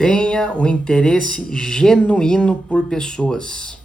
Tenha um interesse genuíno por pessoas.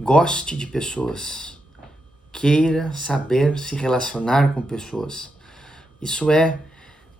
Goste de pessoas. Queira saber se relacionar com pessoas. Isso é,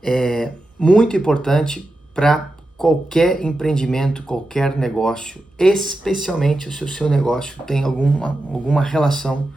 é muito importante para qualquer empreendimento, qualquer negócio, especialmente se o seu negócio tem alguma, alguma relação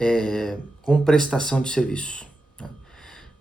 é, com prestação de serviço. Né?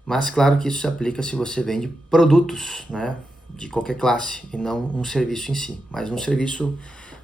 Mas claro que isso se aplica se você vende produtos né, de qualquer classe e não um serviço em si. Mas um serviço,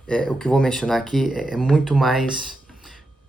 é, o que eu vou mencionar aqui, é, é muito mais,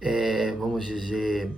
é, vamos dizer,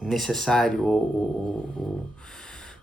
necessário ou, ou, ou,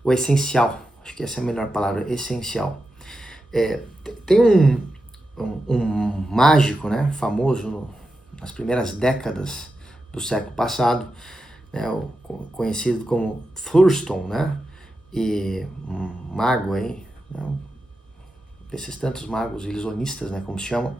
ou essencial. Acho que essa é a melhor palavra, essencial é, tem um, um, um, mágico né, famoso no, nas primeiras décadas do século passado, né, o, conhecido como Thurston, né, e um mago aí, né, desses tantos magos ilusionistas, né, como se chamam,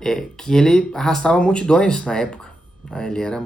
é, que ele arrastava multidões na época. Né, ele era,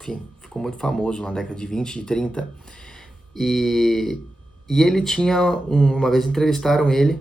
enfim, ficou muito famoso na década de 20 e 30. E, e ele tinha, um, uma vez entrevistaram ele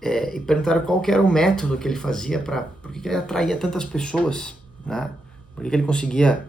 é, e perguntaram qual era o método que ele fazia para, por que ele atraía tantas pessoas, né? Por que ele conseguia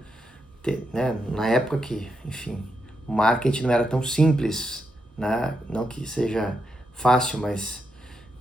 ter, né? Na época que, enfim, o marketing não era tão simples, né? Não que seja fácil, mas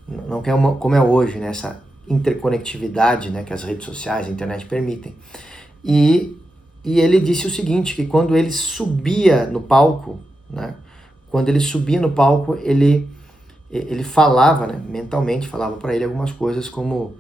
não é uma, como é hoje, né? Essa interconectividade, né? Que as redes sociais, a internet permitem. E, e ele disse o seguinte, que quando ele subia no palco, né? quando ele subia no palco, ele, ele falava, né, mentalmente, falava para ele algumas coisas como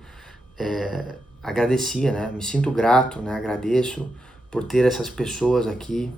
é, agradecia, né, me sinto grato, né, agradeço por ter essas pessoas aqui,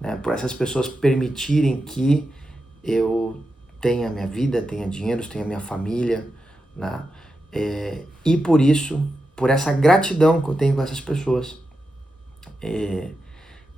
né, por essas pessoas permitirem que eu tenha minha vida, tenha dinheiro, tenha minha família, né, é, e por isso, por essa gratidão que eu tenho com essas pessoas, é,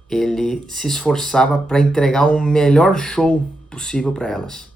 ele se esforçava para entregar um melhor show possível para elas.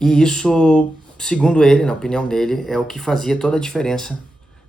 E isso, segundo ele, na opinião dele, é o que fazia toda a diferença.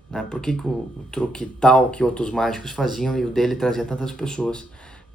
Né? Por que, que o, o truque tal que outros mágicos faziam e o dele trazia tantas pessoas?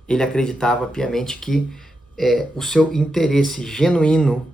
Ele acreditava piamente que é, o seu interesse genuíno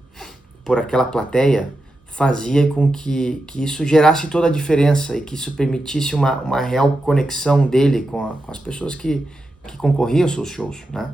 por aquela plateia fazia com que, que isso gerasse toda a diferença e que isso permitisse uma, uma real conexão dele com, a, com as pessoas que, que concorriam aos seus shows, né?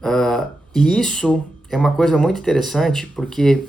Uh, e isso é uma coisa muito interessante porque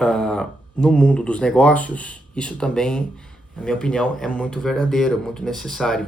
uh, no mundo dos negócios isso também, na minha opinião, é muito verdadeiro, muito necessário.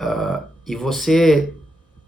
Uh, e você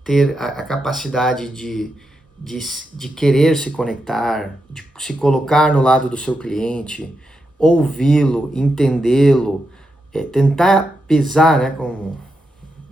ter a, a capacidade de, de, de, querer se conectar, de se colocar no lado do seu cliente, ouvi-lo, entendê-lo, é, tentar pisar, né, com,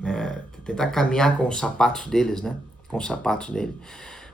é, tentar caminhar com os sapatos deles, né? Com os sapatos dele.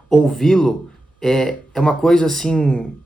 Ouvi-lo é, é uma coisa assim,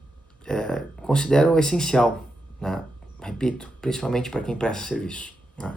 é, considero essencial, né? Repito, principalmente para quem presta serviço. Né?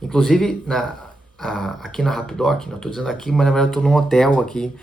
Inclusive, na, a, aqui na Rapidoc, não estou dizendo aqui, mas na verdade estou num hotel aqui,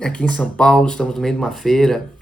aqui em São Paulo, estamos no meio de uma feira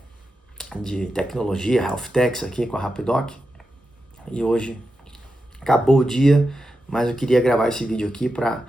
de tecnologia, Health Techs aqui com a Rapidoc. E hoje acabou o dia, mas eu queria gravar esse vídeo aqui para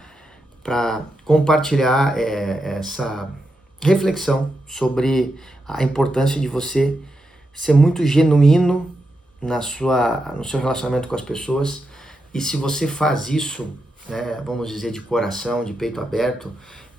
compartilhar é, essa reflexão sobre a importância de você ser muito genuíno na sua, no seu relacionamento com as pessoas e se você faz isso, né, vamos dizer, de coração, de peito aberto,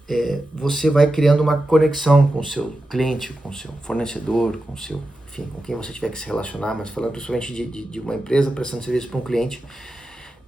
é, você vai criando uma conexão com o seu cliente, com o seu fornecedor, com o seu, enfim, com quem você tiver que se relacionar, mas falando principalmente de, de, de uma empresa prestando serviço para um cliente,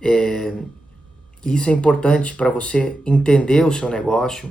é, isso é importante para você entender o seu negócio,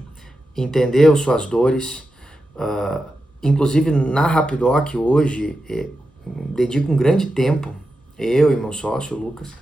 entender as suas dores. Uh, inclusive na Rapidoc hoje, é, dedico um grande tempo, eu e meu sócio Lucas,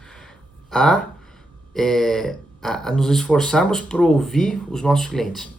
a, é, a, a nos esforçarmos por ouvir os nossos clientes.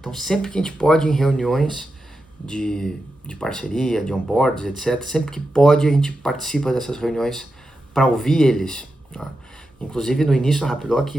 Então, sempre que a gente pode, em reuniões de, de parceria, de onboards, etc., sempre que pode, a gente participa dessas reuniões para ouvir eles. Tá? Inclusive no início da Rapidoc,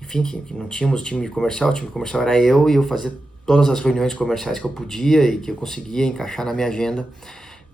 enfim, que, que, não tínhamos time comercial, o time comercial era eu e eu fazia todas as reuniões comerciais que eu podia e que eu conseguia encaixar na minha agenda.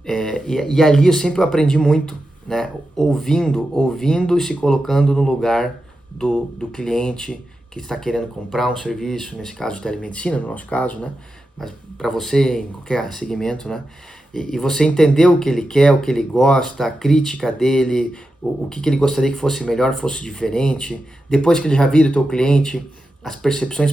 É, e, e, ali eu sempre aprendi muito, né? ouvindo, ouvindo e se colocando no lugar do, do cliente que está querendo comprar um serviço, nesse caso de telemedicina, no nosso caso, né? mas para você em qualquer segmento, né? e, e, você entender o que ele quer, o que ele gosta, a crítica dele, o, o que, que ele gostaria que fosse melhor, fosse diferente. Depois que ele já vira o teu cliente, as percepções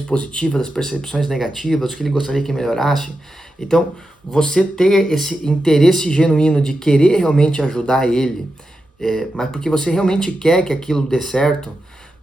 positivas, as percepções negativas, o que ele gostaria que melhorasse. Então, você ter esse interesse genuíno de querer realmente ajudar ele, é, mas porque você realmente quer que aquilo dê certo,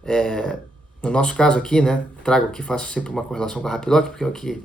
é, no nosso caso aqui, né, trago aqui, faço sempre uma correlação com a Rapidoc, porque aqui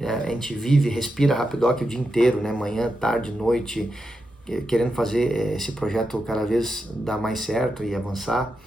é, a gente vive, respira Rapidoc o dia inteiro, né, manhã, tarde, noite, querendo fazer é, esse projeto cada vez dar mais certo e avançar.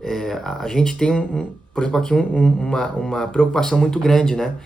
É, a, gente tem, um, por exemplo, aqui um, uma, uma preocupação muito grande né,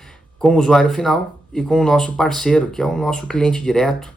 com o usuário final e com o nosso parceiro, que é o nosso cliente direto,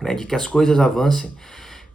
né, de que as coisas avancem.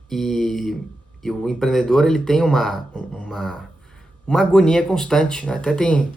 E, e o empreendedor ele tem uma, uma, uma agonia constante. Né? Até tem,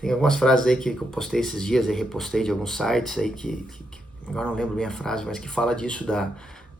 tem algumas frases aí que, que eu postei esses dias, e repostei de alguns sites aí que, que, que agora não lembro bem a frase, mas que fala disso da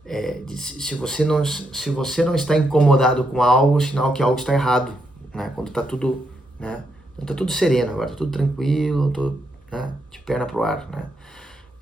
é, de, se você não se você não está incomodado com algo, sinal que algo está errado, né? Quando está tudo, né? Está tudo sereno agora, tá tudo tranquilo, tô, né? de perna pro ar, né?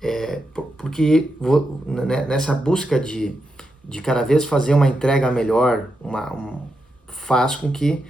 É, porque vou, né, nessa busca de, de cada vez fazer uma entrega melhor, uma, um, faz com que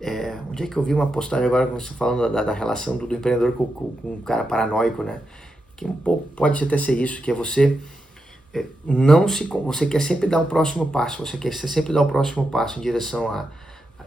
é, onde é que eu vi uma postagem agora você falando da, da relação do, do empreendedor com, com, com um cara paranoico, né? Que um pouco pode até ser isso, que é você é, não se você quer sempre dar o próximo passo, você quer sempre dar o próximo passo em direção a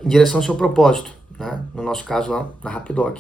em direção ao seu propósito, né? No nosso caso lá na Rapidoc.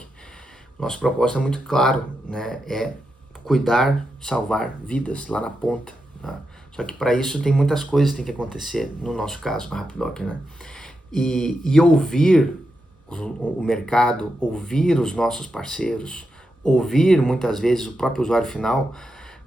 Nosso propósito é muito claro, né? É cuidar, salvar vidas lá na ponta. Né? Só que para isso tem muitas coisas que tem que acontecer, no nosso caso, na Rapidoc, né? E, e ouvir o, o mercado, ouvir os nossos parceiros, ouvir muitas vezes o próprio usuário final,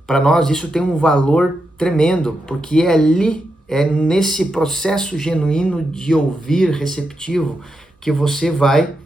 para nós isso tem um valor tremendo, porque é ali, é nesse processo genuíno de ouvir receptivo que você vai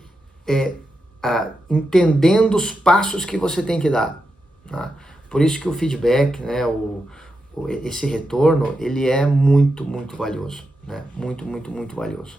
é, a, entendendo os passos que você tem que dar. Tá? Por isso que o feedback, né, o, o, esse retorno, ele é muito, muito valioso. Né? Muito, muito, muito valioso.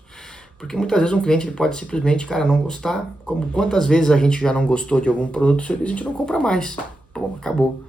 Porque muitas vezes um cliente ele pode simplesmente, cara, não gostar. Como quantas vezes a gente já não gostou de algum produto ou serviço, a gente não compra mais. Pô, acabou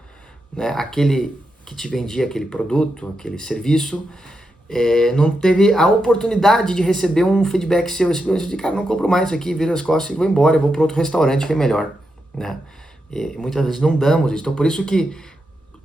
né, aquele que te vendia aquele produto, aquele serviço, é, não teve a oportunidade de receber um feedback seu, de cara, não compro mais isso aqui, vira as costas e vou embora, vou para outro restaurante que é melhor, né? E muitas vezes não damos isso. Então, por isso que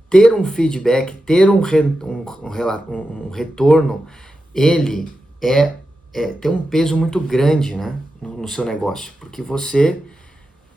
ter um feedback, ter um, re, um, um, um, retorno, ele é, é tem um peso muito grande, né, no, no seu negócio, porque você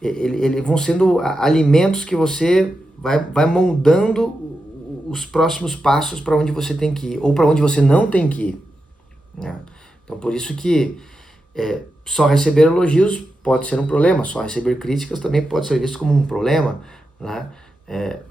ele, ele vão sendo alimentos que você vai, vai moldando os próximos passos para onde você tem que ir, ou para onde você não tem que ir. Né? Então, por isso que é, só receber elogios pode ser um problema, só receber críticas também pode ser visto como um problema. Né? É,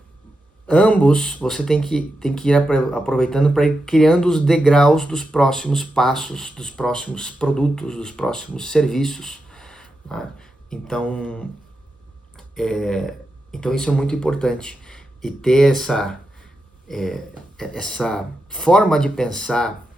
ambos você tem que, tem que ir aproveitando para ir criando os degraus dos próximos passos, dos próximos produtos, dos próximos serviços. Né? Então, é, então isso é muito importante. E ter essa, é, essa forma de pensar,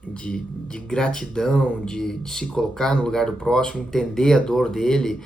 de, de gratidão, de, de, se colocar no lugar do próximo, entender a dor dele,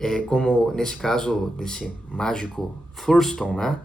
é, como nesse caso desse mágico Thurston, né?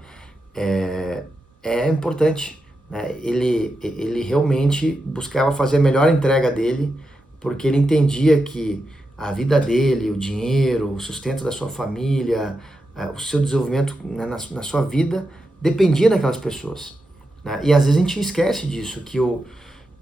É, é importante. Né? Ele, ele realmente buscava fazer a melhor entrega dele, porque ele entendia que a vida dele, o dinheiro, o sustento da sua família, é, o seu desenvolvimento né, na, na, sua vida dependia daquelas pessoas. Né? E às vezes a gente esquece disso, que o,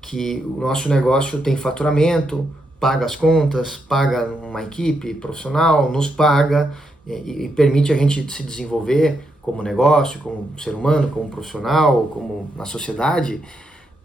que o nosso negócio tem faturamento, paga as contas, paga uma equipe profissional, nos paga e, e permite a gente se desenvolver como negócio, como ser humano, como profissional, como na sociedade,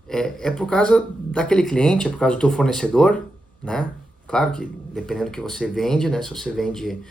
é, é por causa daquele cliente, é por causa do teu fornecedor, né? Claro que dependendo do que você vende, né? Se você vende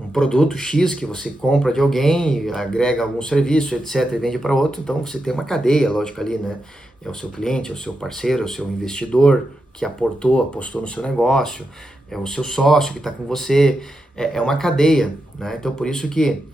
um produto X que você compra de alguém, agrega algum serviço, etc, e vende para outro, então você tem uma cadeia, lógico, ali, né? É o seu cliente, é o seu parceiro, é o seu investidor que aportou, apostou no seu negócio, é o seu sócio que está com você, é, é, uma cadeia, né? Então, por isso que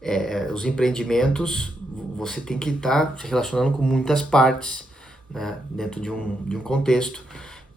é, os empreendimentos, você tem que estar tá se relacionando com muitas partes, né? Dentro de um, de um contexto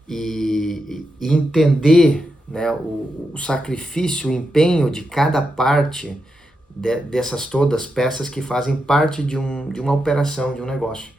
e, e entender né, o, o, sacrifício, o empenho de cada parte de, dessas todas peças que fazem parte de, um, de uma operação, de um negócio.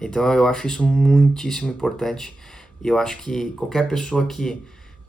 Então eu acho isso muitíssimo importante. E eu acho que qualquer pessoa que,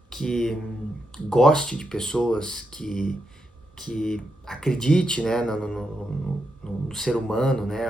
que goste de pessoas, que, que acredite né, no, no, no, no ser humano, né,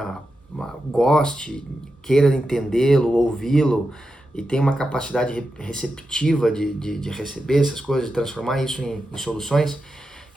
goste, queira entendê-lo, ouvi-lo e tenha uma capacidade receptiva de, de, de, receber essas coisas, de transformar isso em, em soluções,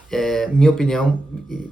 é, minha opinião, e,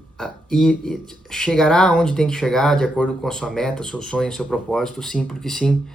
e, chegará onde tem que chegar de acordo com a sua meta, seu sonho, seu propósito, sim, porque sim,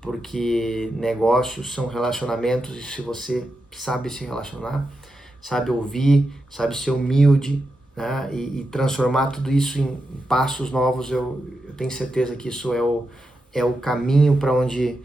porque negócios são relacionamentos e se você sabe se relacionar, sabe ouvir, sabe ser humilde né, e, e transformar tudo isso em passos novos, eu, eu tenho certeza que isso é o, é o caminho para onde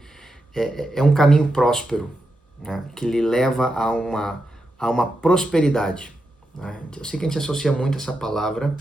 é, é, é um caminho próspero, né, que lhe leva a uma, a uma prosperidade. Né? Eu sei que a gente associa muito essa palavra.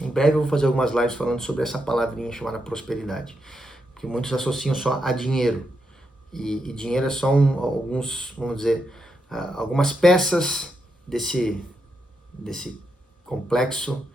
Em breve eu vou fazer algumas lives falando sobre essa palavrinha chamada prosperidade, que muitos associam só a dinheiro. E, e dinheiro é só um, alguns, vamos dizer, uh, algumas peças desse, desse complexo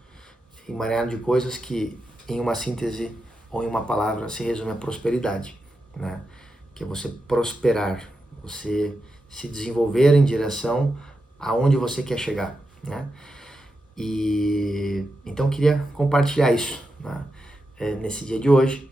emaranhado de coisas que, em uma síntese ou em uma palavra, se resume a prosperidade, né? Que é você prosperar, você se desenvolver em direção aonde você quer chegar, né? E então queria compartilhar isso né? é, nesse dia de hoje,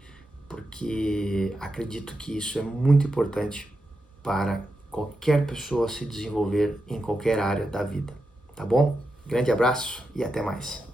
porque acredito que isso é muito importante para qualquer pessoa se desenvolver em qualquer área da vida, tá bom? Grande abraço e até mais.